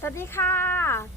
สวัสดีค่ะ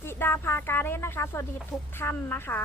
จิดาพาการเด้นนะคะ สวัสดีทุกท่านนะคะ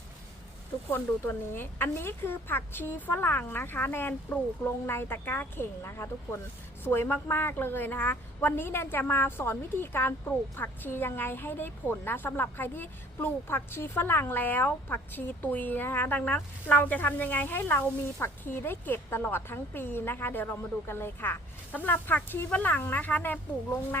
ทุกคนดูตัวนี้ อันนี้คือผักชีฝรั่งนะคะ แนนปลูกลงในตะกร้าเข่งนะคะ ทุกคน สวยมากๆเลยนะคะ วันนี้แนนจะมาสอนวิธีการปลูกผักชียังไงให้ได้ผลนะสำหรับใครที่ปลูกผักชีฝรั่งแล้ว ผักชีตุยนะคะ ดังนั้นเราจะทำยังไงให้เรามีผักชีได้เก็บตลอดทั้งปีนะคะ เดี๋ยวเรามาดูกันเลยค่ะสำหรับผักชีฝรั่งนะคะแนนปลูกลงใน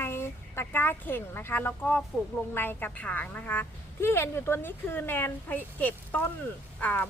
ตะกร้าเข่งนะคะ แล้วก็ปลูกลงในกระถางนะคะ ที่เห็นอยู่ตัวนี้คือแนนเก็บต้น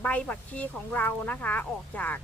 ใบผักชีของเรานะคะ ออกจาก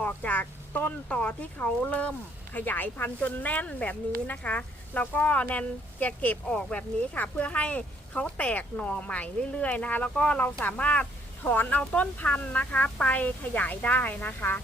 ออกจาก ต้นต่อที่เขาเริ่มขยายพันธุ์จนแน่นแบบนี้นะคะ แล้วก็แนนจะเก็บออกแบบนี้ค่ะ เพื่อให้เขาแตกหน่อใหม่เรื่อยๆนะคะ แล้วก็เราสามารถถอนเอาต้นพันธุ์นะคะ ไปขยายได้นะคะ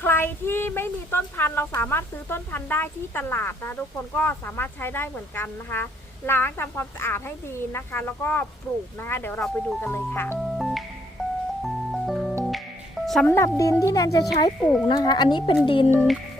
ใครที่ไม่มีต้นพันธุ์เราสามารถซื้อต้นพันธุ์ได้ที่ตลาดนะทุกคนก็สามารถใช้ได้เหมือนกันนะคะ ล้างทำความสะอาดให้ดีนะคะ แล้วก็ปลูกนะคะ เดี๋ยวเราไปดูกันเลยค่ะ สำหรับดินที่แนนจะใช้ปลูกนะคะ อันนี้เป็นดิน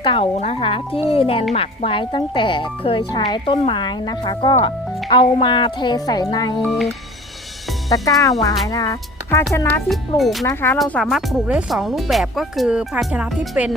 เก่านะคะ ที่แนนหมักไว้ตั้งแต่เคยใช้ต้นไม้นะคะ ก็เอามาเทใส่ในตะกร้าไว้นะคะภาชนะที่ปลูกนะคะ เราสามารถปลูกได้ 2 รูปแบบก็คือ ภาชนะที่เป็น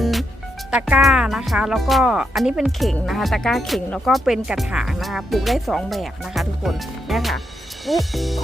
ตะกร้านะคะ แล้วก็อันนี้เป็นเข่งนะคะ ตะกร้าเข่งแล้วก็เป็นกระถางนะคะ ปลูกได้ 2 แบบนะคะ ทุกคน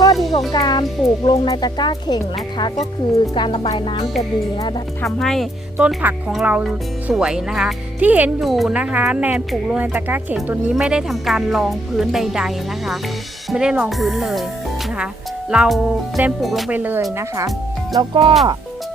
ข้อดีของการปลูกลงในตะกร้าเข่งนะคะ ก็คือการระบายน้ำจะดีนะทำให้ต้นผักของเราสวยนะคะ ที่เห็นอยู่นะคะ แนนปลูกลงในตะกร้าเข่งตัวนี้ไม่ได้ทำการรองพื้นใด ๆนะคะ ไม่ได้รองพื้นเลยนะคะ เราเดนปลูกลงไปเลยนะคะ แล้วก็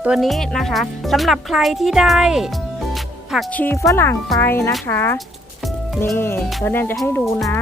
ตัวนี้นะคะสำหรับใครที่ได้ผักชีฝรั่งไปนะคะนี่เดี๋ยวแนนจะให้ดูนะ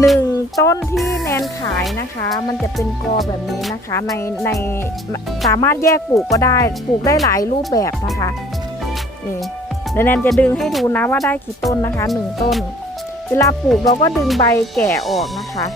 หนึ่งต้นที่แนนขายนะคะ มันจะเป็นกอแบบนี้นะคะในในสามารถแยกปลูกก็ได้ปลูกได้หลายรูปแบบนะคะนี่เดี๋ยวแนนจะดึงให้ดูนะว่าได้กี่ต้นนะคะหนึ่งต้น เวลาปลูกเราก็ดึงใบแก่ออกนะคะ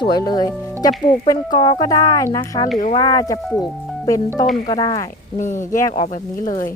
สวยๆเลย จะปลูกเป็นกอก็ได้นะคะ หรือว่าจะปลูกเป็นต้นก็ได้ นี่แยกออกแบบนี้เลย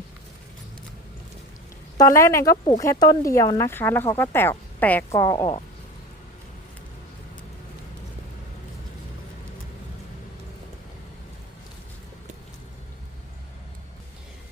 ตอนแรกแนนก็ปลูกแค่ต้นเดียวนะคะ แล้วเขาก็แตกแตกกอออก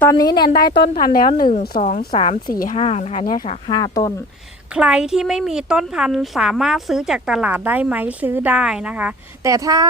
ตอนนี้แนนได้ต้นพันธุ์แล้วหนึ่งสองสามสี่ห้านะคะเนี่ยค่ะห้าต้น ใครที่ไม่มีต้นพันธุ์สามารถซื้อจากตลาดได้ไหมซื้อได้นะคะ แต่ถ้า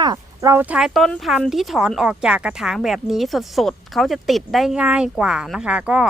เราใช้ต้นพันธุ์ที่ถอนออกจากกระถางแบบนี้สดๆเขาจะติดได้ง่ายกว่านะคะ ก็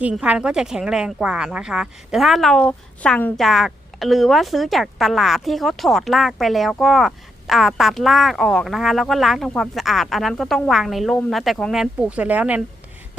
กิ่งพันธุ์ก็จะแข็งแรงกว่านะคะ แต่ถ้าเราสั่งจากหรือว่าซื้อจากตลาดที่เขาถอดรากไปแล้วก็ ตัดรากออกนะคะ แล้วก็ล้างทำความสะอาด อันนั้นก็ต้องวางในร่มนะ แต่ของแนนปลูกเสร็จแล้วแนน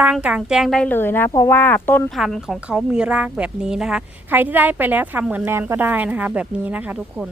ตั้งกลางแจ้งได้เลยนะ เพราะว่าต้นพันธุ์ของเขามีรากแบบนี้นะคะ ใครที่ได้ไปแล้วทำเหมือนแนนก็ได้นะคะ แบบนี้นะคะ ทุกคน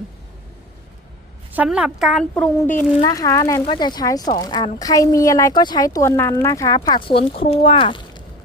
สำหรับการปรุงดินนะคะ แนนก็จะใช้สองอัน ใครมีอะไรก็ใช้ตัวนั้นนะคะ ผักสวนครัว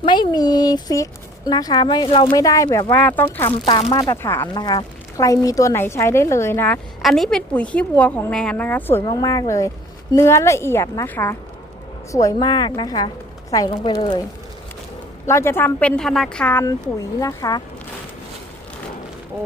ไม่มีฟิกนะคะไม่เราไม่ได้แบบว่าต้องทำตามมาตรฐานนะคะ รมีตัวไหนใช้ได้เลยนะ อันนี้เป็นปุ๋ยขี้วัวของแนนนะคะ สวยมากๆเลย เนื้อละเอียดนะคะ สวยมากนะคะ ใส่ลงไปเลย เราจะทำเป็นธนาคารปุ๋ยนะคะ โอ้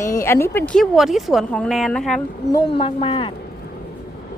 นี่อันนี้เป็นขี้วัวที่สวนของแนนนะคะ นุ่มมาก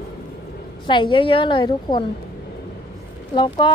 ๆ ใส่เยอะๆเลยทุกคน แล้วก็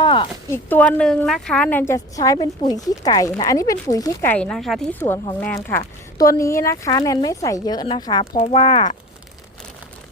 อีกตัวหนึ่งนะคะ แนนจะใช้เป็นปุ๋ยขี้ไก่นะ อันนี้เป็นปุ๋ยขี้ไก่นะคะ ที่สวนของแนนค่ะ ตัวนี้นะคะ แนนไม่ใส่เยอะนะคะ เพราะว่า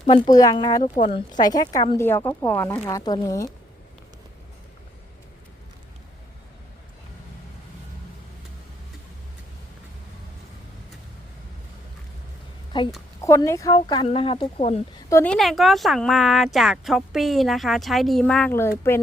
มันเปลืองนะคะทุกคนใส่แค่กำเดียวก็พอนะคะ ตัวนี้ คนให้เข้ากันนะคะ ทุกคน ตัวนี้แนนก็สั่งมาจากช้อปปีนะคะ ใช้ดีมากเลยเป็น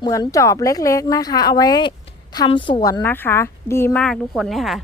เหมือนจอบเล็กๆนะคะ เอาไว้ทำสวนนะคะ ดีมากทุกคนเนี่ยค่ะ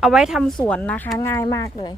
เอาไว้ทำสวนนะคะ ง่ายมากเลย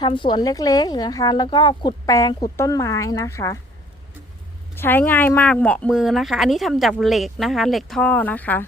ทำสวนเล็กๆหรือนะคะ แล้วก็ขุดแปลงขุดต้นไม้นะคะ ใช้ง่ายมากเหมาะมือนะคะ อันนี้ทำจากเหล็กนะคะ เหล็กท่อนะคะ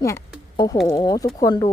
เนี่ย โอ้โห ทุกคนดู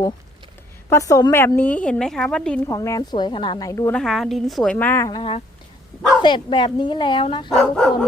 ผสมแบบนี้เห็นไหมคะ ว่าดินของแนนสวยขนาดไหนดูนะคะ ดินสวยมากนะคะ เสร็จแบบนี้แล้วนะคะ ทุกคน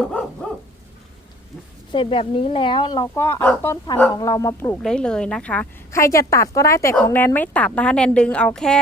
เสร็จแบบนี้แล้วเราก็เอาต้นพันธุ์ของเรามาปลูกได้เลยนะคะ ใครจะตัดก็ได้แต่ของแนนไม่ตัดนะคะ แนนดึงเอาแค่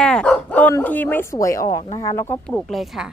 ต้นที่ไม่สวยออกนะคะ แล้วก็ปลูกเลยค่ะ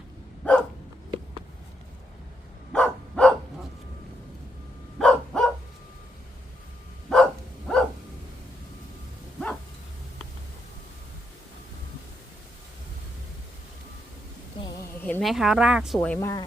นี่เห็นไหมคะรากสวยมาก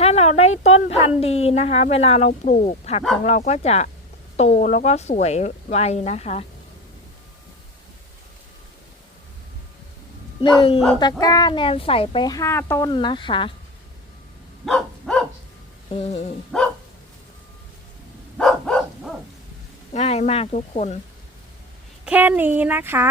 ถ้า เราได้ต้นพันธุ์ดีนะคะ เวลาเราปลูกผักของเราก็จะโตแล้วก็สวยไวนะคะหนึ่งตะกร้าแนนใส่ไปห้าต้นนะคะง่ายมากทุกคน แค่นี้นะคะ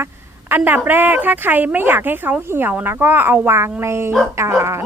อันดับแรกถ้าใครไม่อยากให้เขาเหี่ยวนะก็เอาวางใน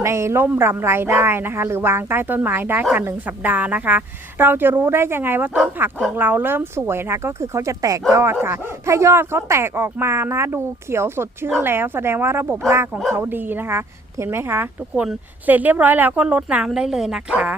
ในร่มรำไรได้นะคะ หรือวางใต้ต้นไม้ได้ค่ะหนึ่งสัปดาห์นะคะ เราจะรู้ได้ยังไงว่าต้นผักของเราเริ่มสวยนะก็คือเขาจะแตกยอดค่ะ ถ้ายอดเขาแตกออกมานะดูเขียวสดชื่นแล้ว แสดงว่าระบบรากของเขาดีนะคะ เห็นไหมคะ ทุกคนเสร็จเรียบร้อยแล้วก็ลดน้ำได้เลยนะคะ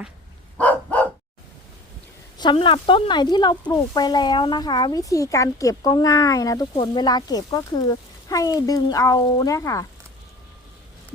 สำหรับต้นไหนที่เราปลูกไปแล้วนะคะ วิธีการเก็บก็ง่ายนะทุกคนเวลาเก็บก็คือให้ดึงเอาเนี่ยค่ะ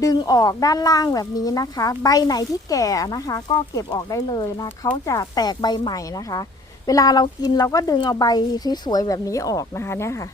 ดึงออกด้านล่างแบบนี้นะคะ ใบไหนที่แก่นะคะ ก็เก็บออกได้เลยนะเขาจะแตกใบใหม่นะคะ เวลาเรากินเราก็ดึงเอาใบที่สวยแบบนี้ออกนะคะเนี่ยค่ะ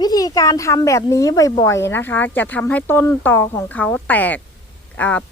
วิธีการทำแบบนี้บ่อยๆนะคะ จะทำให้ต้นตอของเขาแตก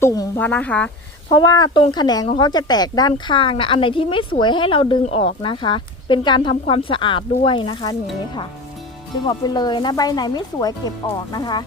ตุ่มเพราะนะคะ เพราะว่าตรงแขนงของเขาจะแตกด้านข้างนะ อันไหนที่ไม่สวยให้เราดึงออกนะคะ เป็นการทำความสะอาดด้วยนะคะอย่างนี้ค่ะ ดึงออกไปเลยนะใบไหนไม่สวยเก็บออกนะคะ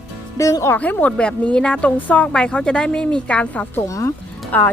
ดึงออกให้หมดแบบนี้นะ ตรงซอกใบเขาจะได้ไม่มีการสะสม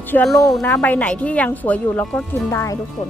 เชื้อโรคนะ ใบไหนที่ยังสวยอยู่เราก็กินได้ทุกคน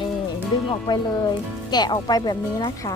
นี่ดึงออกไปเลย แกะออกไปแบบนี้นะคะ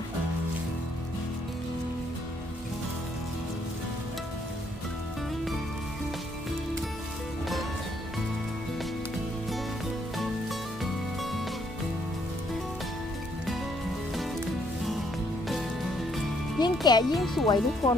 แกะยิ่งสวยทุกคน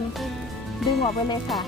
ดึงออกไปเลยค่ะ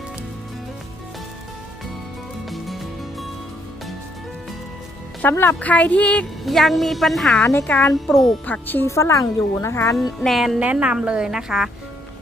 สำหรับใครที่ยังมีปัญหาในการปลูกผักชีฝรั่งอยู่นะคะ แนนแนะนำเลยนะคะ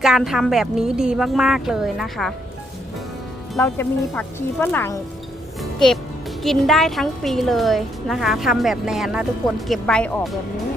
การทำแบบนี้ดีมากๆเลยนะคะ เราจะมีผักชีฝรั่งเก็บกินได้ทั้งปีเลยนะคะทำแบบแนนนะทุกคนเก็บใบออกแบบนี้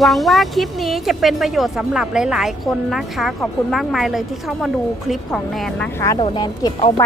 หวังว่าคลิปนี้จะเป็นประโยชน์สำหรับหลาย ๆ คนนะคะ ขอบคุณมากมายเลยที่เข้ามาดูคลิปของแนนนะคะเดี๋ยวแนนเก็บเอาใบ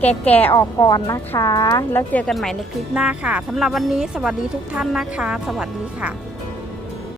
แก่ๆออกก่อนนะคะ แล้วเจอกันใหม่ในคลิปหน้าค่ะสำหรับวันนี้สวัสดีทุกท่านนะคะ สวัสดีค่ะ